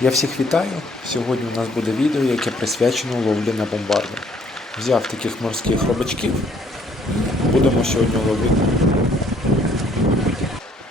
Я всіх вітаю. Сьогодні у нас буде відео, яке присвячено ловлі на бомбарду. Взяв таких морських робачків. Будемо сьогодні ловити.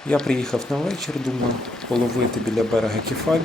Я приїхав на вечір, думав половити біля берега кефаль.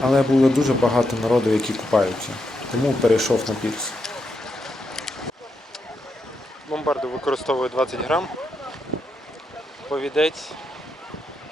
Але було дуже багато народу, які купаються. Тому перейшов на пірс. Бомбарду використовую 20 грам. Повідець.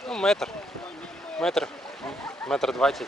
Ну, метр. Метр. Метр двадцять.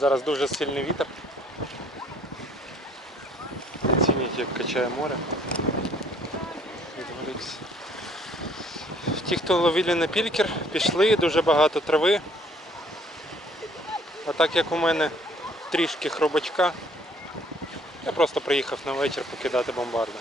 Зараз дуже сильний вітер. Оцініть, як качає море. Відволікся. Ті, хто ловили на пількер, пішли, дуже багато трави. А так як у мене трішки хробачка, я просто приїхав на вечір покидати бомбарду.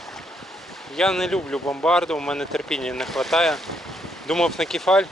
Я не люблю бомбарду, у мене терпіння не вистачає. Думав на кефаль,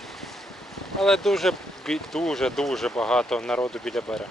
але дуже бі- дуже дуже багато народу біля берега.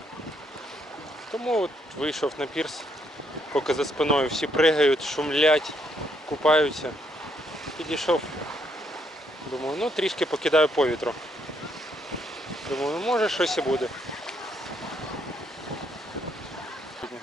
Тому от вийшов на пірс, поки за спиною всі пригають, шумлять, купаються. Підійшов. Думаю, ну трішки покидаю повітру. Думаю, ну може щось і буде.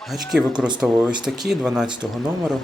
Гачки використовую ось такі 12 номеру.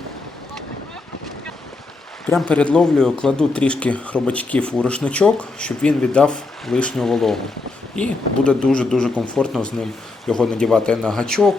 Прямо перед ловлею кладу трішки хробачків у рушничок, щоб він віддав лишню вологу. І буде дуже-дуже комфортно з ним його надівати на гачок.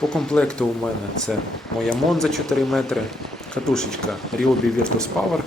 По комплекту у мене це моя Монза 4 метри, катушечка Ryobi Virtus Power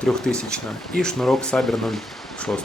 3000 і шнурок Saber 06.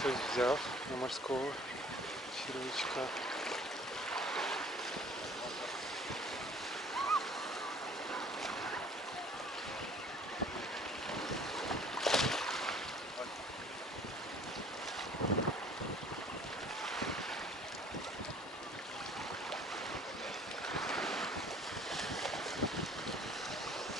Хтось взяв на морського червячка.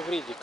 Ставридик.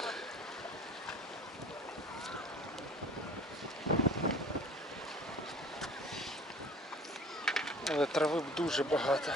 Але трави дуже багато.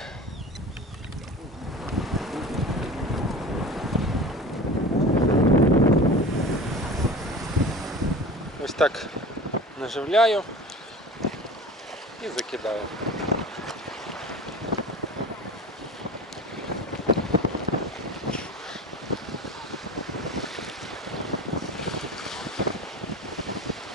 Ось так наживляю і закидаю.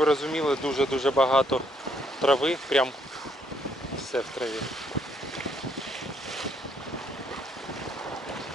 Ви розуміли, дуже-дуже багато трави, прям все в траві.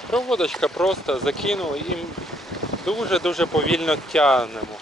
Проводочка просто закинули і дуже-дуже повільно тягнемо.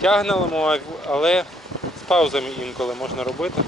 Тягнемо, але з паузами інколи можна робити.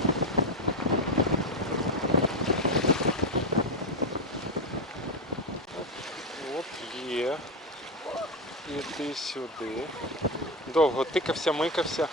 Оп, От є. Іди сюди. Довго тикався, микався.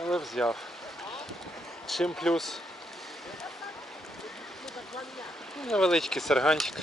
Але взяв. Чим плюс? Невеличкий сарганчик.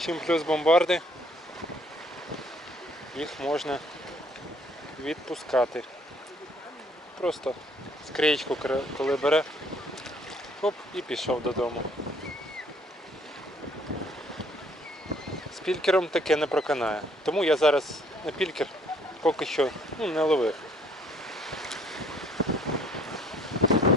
Чим плюс бомбарди, їх можна відпускати. просто скриєчку, коли бере, хоп, і пішов додому. Пількером таке не проканає. Тому я зараз на пількер поки що ну, не ловив.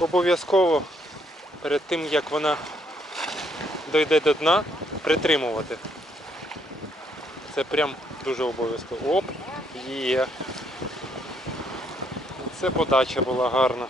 Обов'язково перед тим як вона дойде до дна, притримувати. Це прям дуже обов'язково. Оп, є. Це подача була гарна.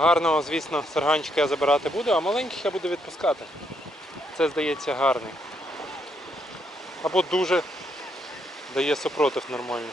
Гарного, звісно, сарганчика я забирати буду, а маленьких я буду відпускати. Це здається гарний. Або дуже дає супротив нормальний.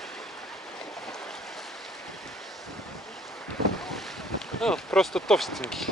А, просто товстенький.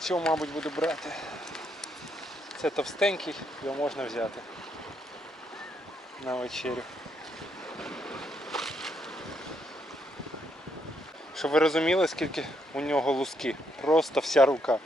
Цього, мабуть, буду брати. Це товстенький, його можна взяти на вечерю. Щоб ви розуміли, скільки у нього луски. Просто вся рука.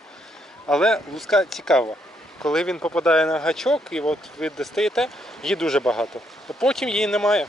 Але луска цікава. Коли він попадає на гачок і от ви достаєте, її дуже багато. А потім її немає.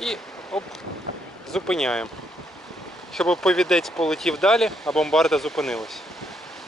І оп, зупиняємо. Щоб повідець полетів далі, а бомбарда зупинилась.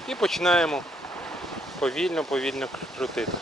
І починаємо повільно, повільно крутити.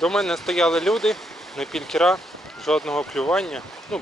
До мене стояли люди, на пількера, жодного клювання. Ну,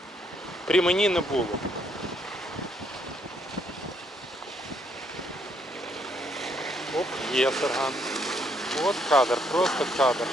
при мені не було. Оп, є сарган. От кадр, просто кадр.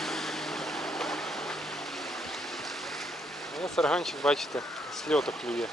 Ну, сарганчик, бачите, з льоту клює.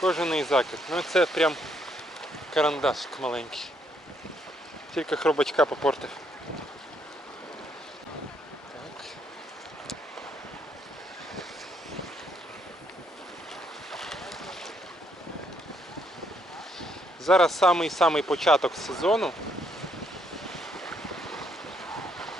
Кожаний закид. Ну це прям карандашик маленький. Тільки хробачка попортив. Так. Зараз самий-самий початок сезону.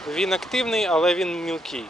Він активний, але він мілкий.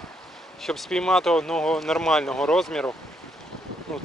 Щоб спіймати одного нормального розміру, ну,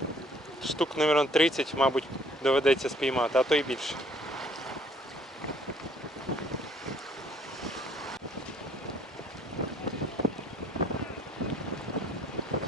штук, мабуть, 30, мабуть, доведеться спіймати, а то й більше.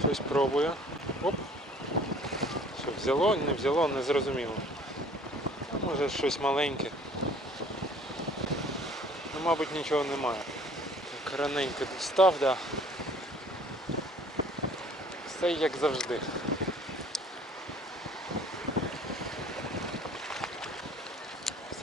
Щось пробую. Оп. Що, взяло, не взяло, не зрозуміло. А може щось маленьке. Ну, мабуть, нічого немає. Так, раненько дістав, да. Все як завжди.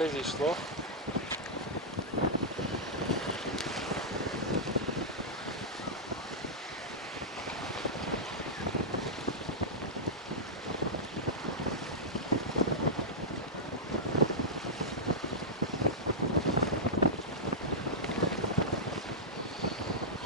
Все зійшло.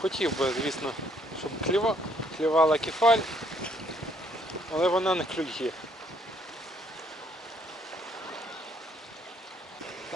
Хотів би, звісно, щоб кліва, клівала кефаль, але вона не клює.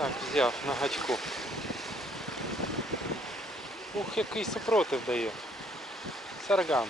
Так, взяв на гачку. Ух, який супротив дає. Сарган.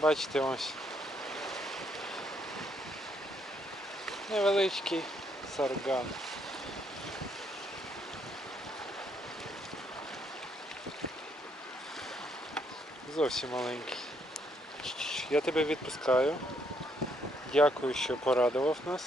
Бачите ось. Невеличкий сарган. Зовсім маленький. Я тебе відпускаю. Дякую, що порадував нас.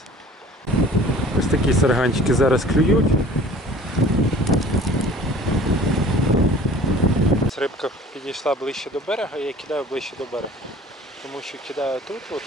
Такі сарганчики зараз клюють. Рибка підійшла ближче до берега, я кидаю ближче до берега. Тому що кидаю тут, от,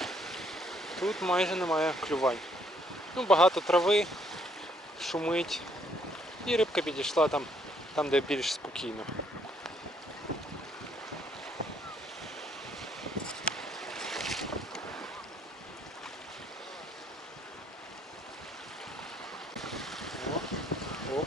тут майже немає клювань. Ну, багато трави, шумить. І рибка підійшла там, там де більш спокійно.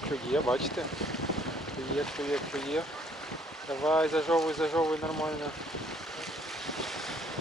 Клює, бачите? Клює, клює, клює. Давай, зажовуй, зажовуй нормально.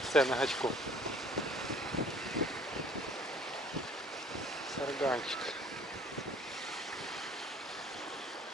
Все, на гачку. Сарганчик.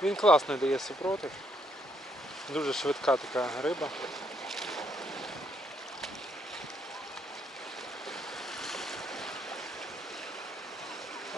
Він класно дає супротив. Дуже швидка така риба.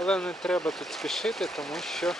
Але не треба тут спішити, тому що.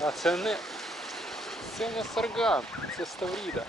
А це не. Це не сарган, це ставріда.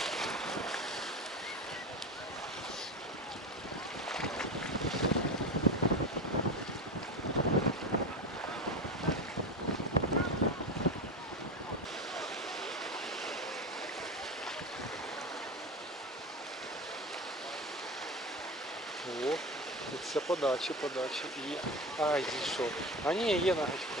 подачі, подачі. І... Ай, зійшов. А ні, є на гачку.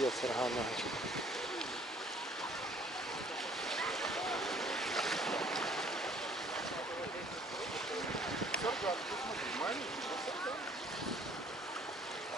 Є сарган на гачку.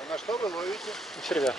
А на что вы ловите? Червя.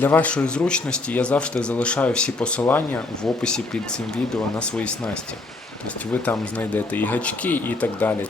Для вашої зручності я завжди залишаю всі посилання в описі під цим відео на свої снасті. Тобто ви там знайдете і гачки, і так далі.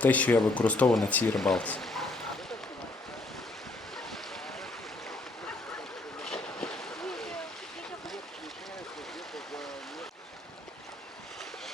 Те, що я використовую на цій рибалці.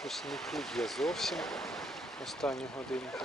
Щось не клює зовсім останню годинку.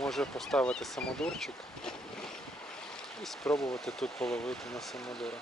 Може поставити самодурчик спробувати тут половити на самодура.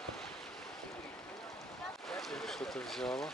Що ти взяла?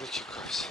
Дочекався.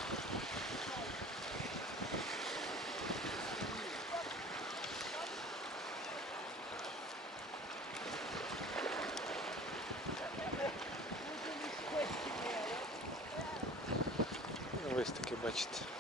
Ось таки бачите.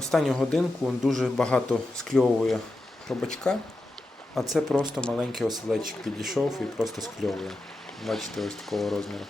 Останню годинку дуже багато скльовує хробачка, а це просто маленький оселечик підійшов і просто скльовує. Бачите, ось такого розміру.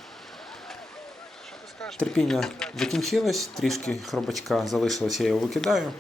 Терпіння закінчилось, трішки хробачка залишилось, я його викидаю.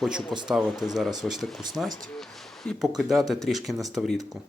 Хочу поставити зараз ось таку снасть і покидати трішки на ставрідку.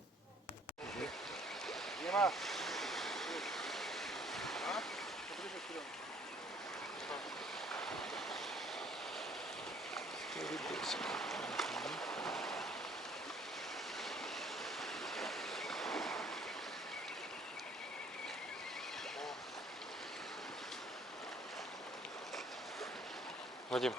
Вадим,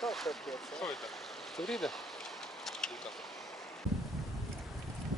Как капец, а? Ставріда?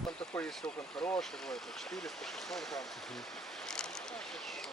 Там такой есть окон хороший, вот 400, 600 грамм. Шо.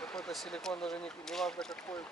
Какой-то силикон даже не, не важно какой.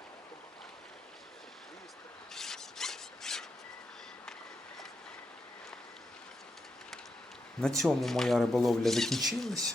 На цьому моя риболовля закінчилась.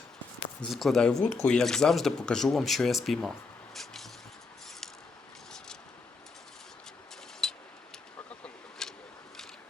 Закладаю вудку і, як завжди, покажу вам, що я спіймав.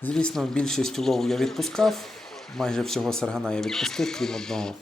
Звісно, більшість улову я відпускав. Майже всього саргана я відпустив, крім одного.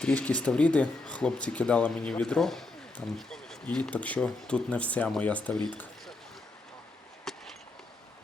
Трішки ставріди, хлопці кидали мені в відро. Там, і так що тут не вся моя ставрідка.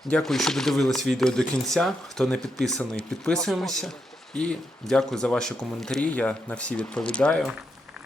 Дякую, що додивились відео до кінця. Хто не підписаний, підписуємося. І дякую за ваші коментарі. Я на всі відповідаю.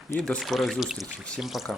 І до скорої зустрічі. Всім пока.